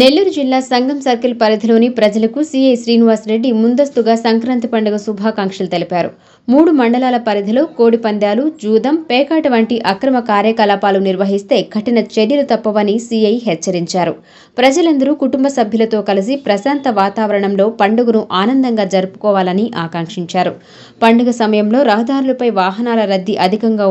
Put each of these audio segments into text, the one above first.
నెల్లూరు జిల్లా సంగం సర్కిల్ పరిధిలోని ప్రజలకు సీఐ శ్రీనివాస్ రెడ్డి ముందస్తుగా సంక్రాంతి పండుగ శుభాకాంక్షలు తెలిపారు. మూడు మండలాల పరిధిలో కోడి పందాలు జూదం పేకాట వంటి అక్రమ కార్యకలాపాలు నిర్వహిస్తే కఠిన చర్యలు తప్పవని సీఐ హెచ్చరించారు. ప్రజలందరూ కుటుంబ సభ్యులతో కలిసి ప్రశాంత వాతావరణంలో పండుగను ఆనందంగా జరుపుకోవాలని ఆకాంక్షించారు. పండుగ సమయంలో రహదారులపై వాహనాల రద్దీ అధికంగా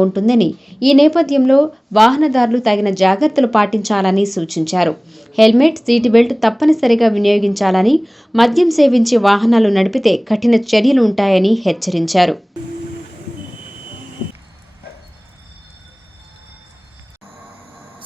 ఉంటుందని ఈ నేపథ్యంలో వాహనదారులు తగిన జాగ్రత్తలు పాటించాలని సూచించారు. హెల్మెట్ సీటు బెల్ట్ తప్పనిసరిగా వినియోగించాలని మద్యం సేవించి వాహనాలు నడిపితే కఠిన చర్యలు ఉంటాయని హెచ్చరించారు.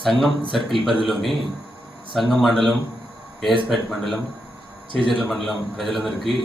సంగం సర్కిల్ పరిధిలోని సంగం మండలం ఏఎస్పేట మండలం చేజర్ల మండలం ప్రజలందరికీ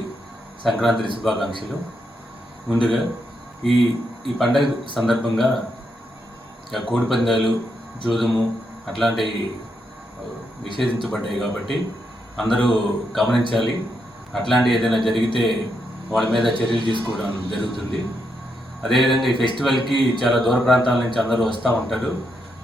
సంక్రాంతి శుభాకాంక్షలు. ముందుగా ఈ ఈ పండగ సందర్భంగా కోడి పందాలు జూదము అట్లాంటివి నిషేధించబడ్డాయి కాబట్టి అందరూ గమనించాలి. అట్లాంటి ఏదైనా జరిగితే వాళ్ళ మీద చర్యలు తీసుకోవడం జరుగుతుంది. అదేవిధంగా ఈ ఫెస్టివల్కి చాలా దూర ప్రాంతాల నుంచి అందరూ వస్తూ ఉంటారు.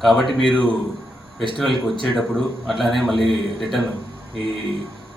కాబట్టి మీరు ఫెస్టివల్కి వచ్చేటప్పుడు అట్లానే మళ్ళీ రిటర్న్ ఈ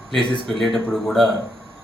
ప్లేసెస్కి వెళ్ళేటప్పుడు కూడా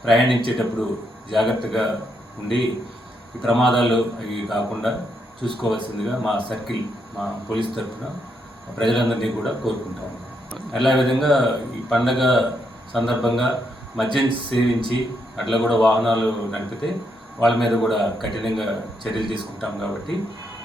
ప్రయాణించేటప్పుడు జాగ్రత్తగా ఉండి ఈ ప్రమాదాలు అవి కాకుండా చూసుకోవాల్సిందిగా మా సర్కిల్ మా పోలీస్ తరఫున ప్రజలందరినీ కూడా కోరుకుంటాము విధంగా ఈ పండగ సందర్భంగా మద్యం సేవించి అట్లా కూడా వాహనాలు నడిపితే వాళ్ళ మీద కూడా కఠినంగా చర్యలు తీసుకుంటాం కాబట్టి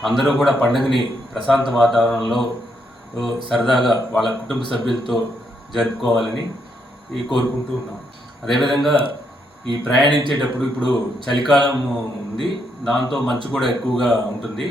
అందరూ కూడా పండుగని ప్రశాంత వాతావరణంలో సరదాగా వాళ్ళ కుటుంబ సభ్యులతో జరుపుకోవాలని కోరుకుంటూ ఉన్నాం. అదేవిధంగా ఈ ప్రయాణించేటప్పుడు ఇప్పుడు చలికాలం ఉంది దాంతో మంచు కూడా ఎక్కువగా ఉంటుంది.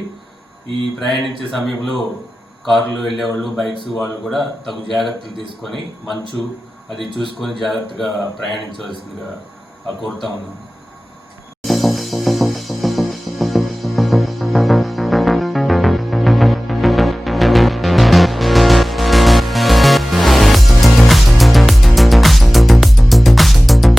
ఈ ప్రయాణించే సమయంలో కార్లు వెళ్ళేవాళ్ళు బైక్స్ వాళ్ళు కూడా తగు జాగ్రత్తలు తీసుకొని మంచు అది చూసుకొని జాగ్రత్తగా ప్రయాణించవలసిందిగా ఆ, కోరుతా ఉన్నాం.